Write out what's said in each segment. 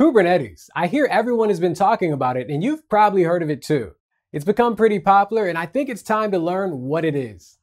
Kubernetes. I hear everyone has been talking about it, and you've probably heard of it too. It's become pretty popular, and I think it's time to learn what it is.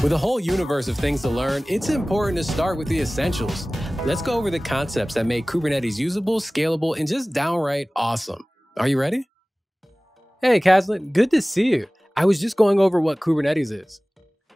With a whole universe of things to learn, it's important to start with the essentials. Let's go over the concepts that make Kubernetes usable, scalable, and just downright awesome. Are you ready? Hey, Kaslin, good to see you. I was just going over what Kubernetes is.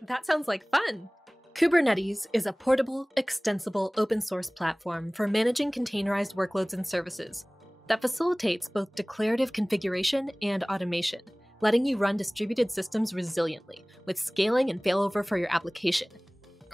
That sounds like fun. Kubernetes is a portable, extensible open source platform for managing containerized workloads and services that facilitates both declarative configuration and automation, letting you run distributed systems resiliently with scaling and failover for your application.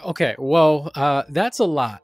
Okay, well, uh, that's a lot.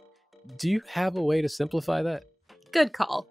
Do you have a way to simplify that? Good call.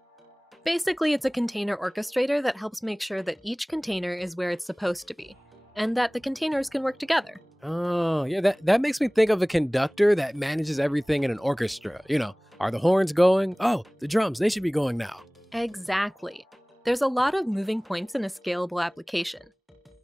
Basically, it's a container orchestrator that helps make sure that each container is where it's supposed to be, and that the containers can work together. Oh, yeah, that, that makes me think of a conductor that manages everything in an orchestra. You know, are the horns going? Oh, the drums, they should be going now. Exactly. There's a lot of moving points in a scalable application.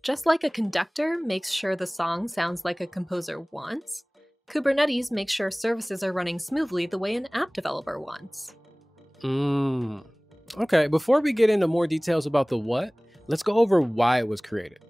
Just like a conductor makes sure the song sounds like a composer wants, Kubernetes makes sure services are running smoothly the way an app developer wants. Mm. Okay, before we get into more details about the what, let's go over why it was created.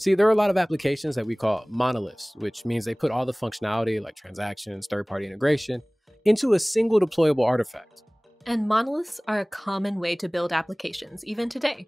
See, there are a lot of applications that we call monoliths, which means they put all the functionality like transactions, third party integration into a single deployable artifact. And monoliths are a common way to build applications even today,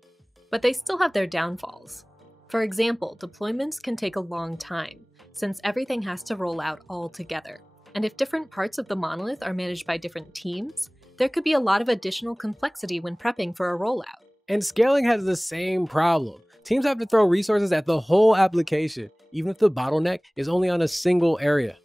but they still have their downfalls. For example, deployments can take a long time, since everything has to roll out all together. And if different parts of the monolith are managed by different teams, there could be a lot of additional complexity when prepping for a rollout. And scaling has the same problem. Teams have to throw resources at the whole application, even if the bottleneck is only on a single area.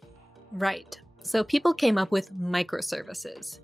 Right. So people came up with microservices.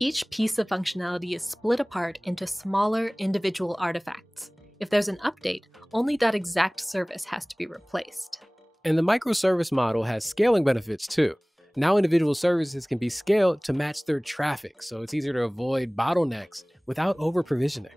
Each piece of functionality is split apart into smaller individual artifacts. If there's an update, only that exact service has to be replaced. And the microservice model has scaling benefits too. Now individual services can be scaled to match their traffic, so it's easier to avoid bottlenecks without over provisioning.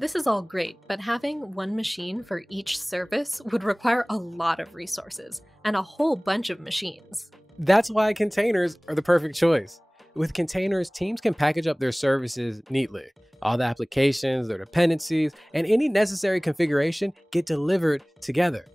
This is all great, but having one machine for each service would require a lot of resources and a whole bunch of machines. That's why containers are the perfect choice. With containers, teams can package up their services neatly. All the applications, their dependencies, and any necessary configuration get delivered together.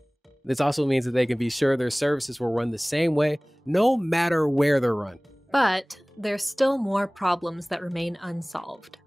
This also means that they can be sure their services will run the same way no matter where they're run. But there's still more problems that remain unsolved.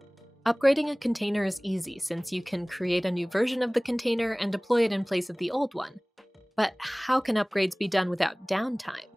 Upgrading a container is easy since you can create a new version of the container and deploy it in place of the old one. But how can upgrades be done without downtime?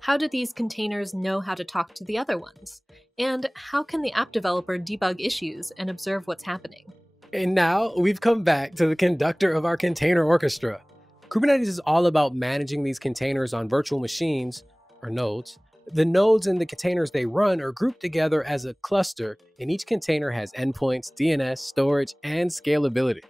How do these containers know how to talk to the other ones? And how can the app developer debug issues and observe what's happening? And now we've come back to the conductor of our container orchestra. Kubernetes is all about managing these containers on virtual machines, or nodes, the nodes and the containers they run are grouped together as a cluster, and each container has endpoints, DNS, storage, and scalability.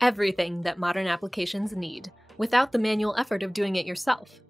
Everything that modern applications need, without the manual effort of doing it yourself.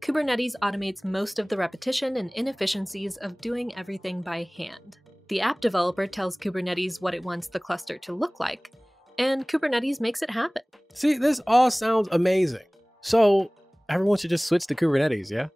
Kubernetes automates most of the repetition and inefficiencies of doing everything by hand. The app developer tells Kubernetes what it wants the cluster to look like, and Kubernetes makes it happen. See, this all sounds amazing. So, everyone should just switch to Kubernetes, yeah?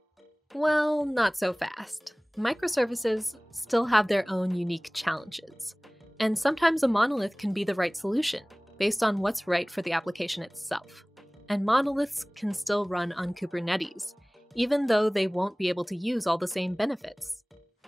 Well, not so fast. Microservices still have their own unique challenges, and sometimes a monolith can be the right solution, based on what's right for the application itself. And monoliths can still run on Kubernetes, even though they won't be able to use all the same benefits.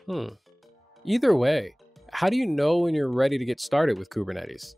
Hmm. Either way, how do you know when you're ready to get started with Kubernetes?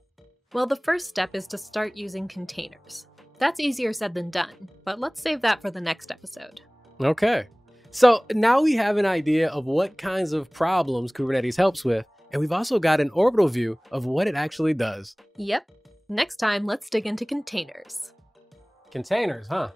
Well, the first step is to start using containers. That's easier said than done, but let's save that for the next episode. Okay. So now we have an idea of what kinds of problems Kubernetes helps with, and we've also got an orbital view of what it actually does. Yep. Next time, let's dig into containers. Containers, huh?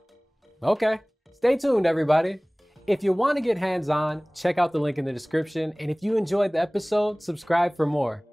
Okay. Stay tuned, everybody. If you want to get hands on, check out the link in the description. And if you enjoyed the episode, subscribe for more.